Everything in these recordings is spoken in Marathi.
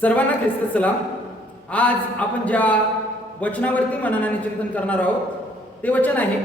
सर्वांना ख्रिस्त सलाम. आज आपण ज्या वचनावरती मननाने चिंतन करणार आहोत ते वचन आहे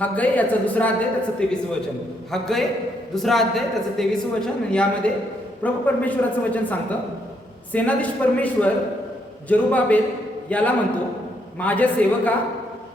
हग्गय याचा दुसरा अध्याय त्याचं तेवीस वचन. हग्गय दुसरा अध्याय त्याचं तेवीस वचन. यामध्ये प्रभू परमेश्वराचं वचन सांगतं. सेनाधीश परमेश्वर जरुबाबेल याला म्हणतो माझ्या सेवका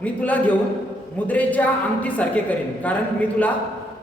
मी तुला घेऊन मुद्रेच्या अंगठीसारखे करेन कारण मी तुला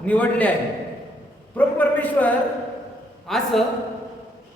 निवडले आहे. प्रभू परमेश्वर असं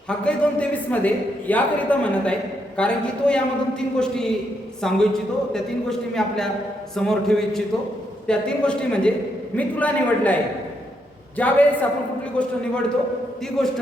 हक्कई दोन तेवीसमध्ये याकरिता म्हणत आहे कारण की तो यामधून तीन गोष्टी सांगू इच्छितो. त्या तीन गोष्टी मी आपल्यासमोर ठेवू इच्छितो. त्या तीन गोष्टी म्हणजे मी तुला निवडलं आहे. ज्या वेळेस आपण कुठली गोष्ट निवडतो ती गोष्ट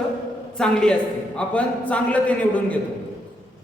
चांगली असते. आपण चांगलं ते निवडून घेतो.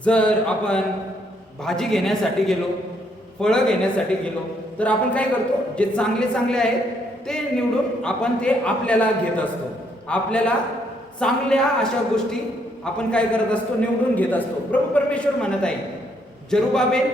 जर आपण भाजी घेण्यासाठी गेलो फळं घेण्यासाठी गेलो तर आपण काय करतो? जे चांगले चांगले आहेत ते निवडून आपण ते आपल्याला घेत असतो. आपल्याला चांगल्या अशा गोष्टी आपण काय करत असतो निवडून घेत असतो. प्रभू परमेश्वर म्हणत आहे जरुबाबेल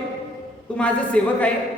तू माझा सेवक आहे.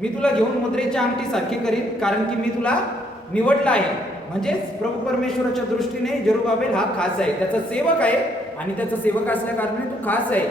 मी तुला घेऊन मुद्रेच्या अंगठी सारखी करीन कारण की मी तुला निवडला आहे. म्हणजेच प्रभू परमेश्वराच्या दृष्टीने जरुबाबेल हा खास आहे. त्याचा सेवक आहे आणि त्याचा सेवक असल्या कारणाने तू खास आहे.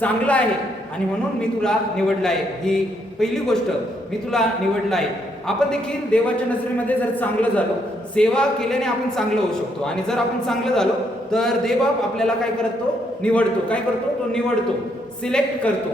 चांगला आहे आणि म्हणून मी तुला निवडला आहे. ही पहिली गोष्ट मी तुला निवडला आहे. आपण देखील देवाच्या नजरेमध्ये जर चांगलं झालो सेवा केल्याने आपण चांगलं होऊ शकतो. आणि जर आपण चांगलं झालो तर देवबाप आपल्याला काय करतो? निवडतो. काय करतो? तो निवडतो. सिलेक्ट करतो.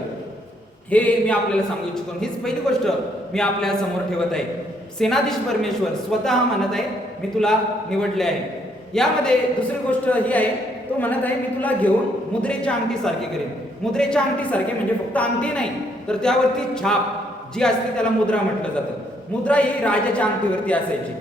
हे मी आपल्याला सांगू इच्छितो. हीच पहिली गोष्ट मी आपल्यासमोर ठेवत आहे. सेनाधीश परमेश्वर स्वतः म्हणत आहे मी तुला निवडले आहे. यामध्ये दुसरी गोष्ट ही आहे तो म्हणत आहे मी तुला घेऊन मुद्रेच्या अंगठी सारखे करेन. मुद्रेच्या अंगठी सारखे म्हणजे फक्त अंगठी नाही तर त्यावरती छाप जी असते त्याला मुद्रा म्हटलं जातं. मुद्रा ही राजाच्या अंगठीवरती असायची.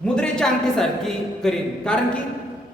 मुद्रेच्या अंगठीसारखी करीन कारण की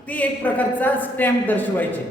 ती एक प्रकारचा स्टॅम्प दर्शवायची.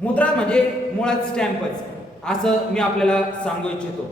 मुद्रा म्हणजे मुळात स्टॅम्पच असं मी आपल्याला सांगू इच्छितो.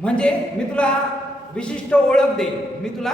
म्हणजे मी तुला विशिष्ट ओळख देईन. मी तुला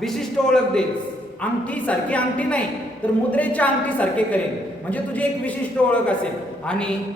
विशिष्ट ओळख देईन. अंगठी सारखी अंगठी नाही तर मुद्रेच्या अंगठी सारखे करेन. म्हणजे तुझी एक विशिष्ट ओळख असेल. आणि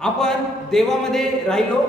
आपण देवामध्ये राहिलो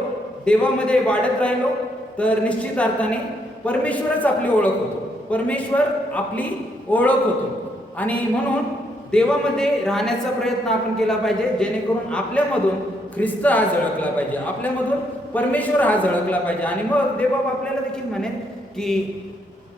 देवामध्ये वाढत राहिलो तर निश्चित अर्थाने परमेश्वरच आपली ओळख होतो. परमेश्वर आपली ओळख होतो. आणि म्हणून देवामध्ये राहण्याचा प्रयत्न आपण केला पाहिजे जेणेकरून आपल्यामधून ख्रिस्त हा झळकला पाहिजे. आपल्यामधून परमेश्वर हा झळकला पाहिजे. आणि मग देवबाब आपल्याला देखील म्हणेल की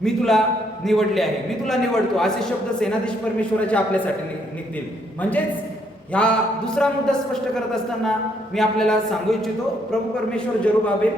मी तुला निवडले आहे. मी तुला निवडतो. असे शब्द सेनाधीश परमेश्वराचे आपल्यासाठी नि- निघतील. म्हणजेच ह्या दुसरा मुद्दा स्पष्ट करत असताना मी आपल्याला सांगू इच्छितो प्रभू परमेश्वर जरुबाबे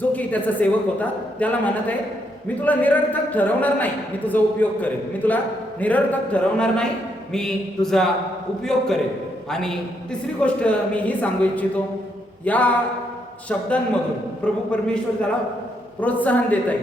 जो की त्याचा सेवक होता त्याला म्हणत आहे मी तुला निरर्थक ठरवणार नाही मी तुझा उपयोग करेन. मी तुला निरर्थक ठरवणार नाही मी तुझा उपयोग करेन. आणि तिसरी गोष्ट मी ही सांगू इच्छितो या शब्दांमधून प्रभू परमेश्वर त्याला प्रोत्साहन देत आहे.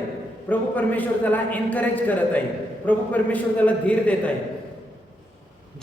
प्रभू परमेश्वर त्याला एनकरेज करत आहे. प्रभू परमेश्वर त्याला धीर देत आहे.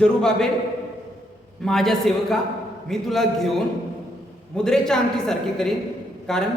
जरुबाबेल माझ्या सेवका मी तुला घेऊन मुद्रेच्या अंगठीसारखी करीन. कारण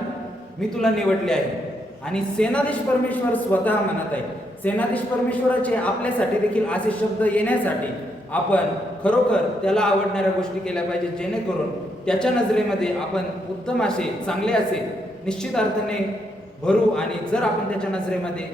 मी तुला निवडले आहे आणि सेनाधीश परमेश्वर स्वतः म्हणत आहे सेनाधीश परमेश्वराचे आपल्यासाठी देखील असे शब्द येण्यासाठी आपण खरोखर त्याला आवडणाऱ्या गोष्टी केल्या पाहिजे जेणेकरून त्याच्या नजरेमध्ये आपण उत्तम असे चांगले असे निश्चित अर्थाने भरू आणि जर आपण त्याच्या नजरेमध्ये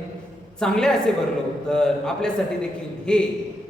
चांगले असे भरलो तर आपल्यासाठी देखील हे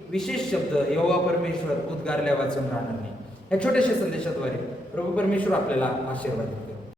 विशेष शब्द यहोवा परमेश्वर उद्गारल्या वाचून राहणार नाही या छोट्याशा संदेशाद्वारे प्रभू परमेश्वर आपल्याला आशीर्वाद देतो.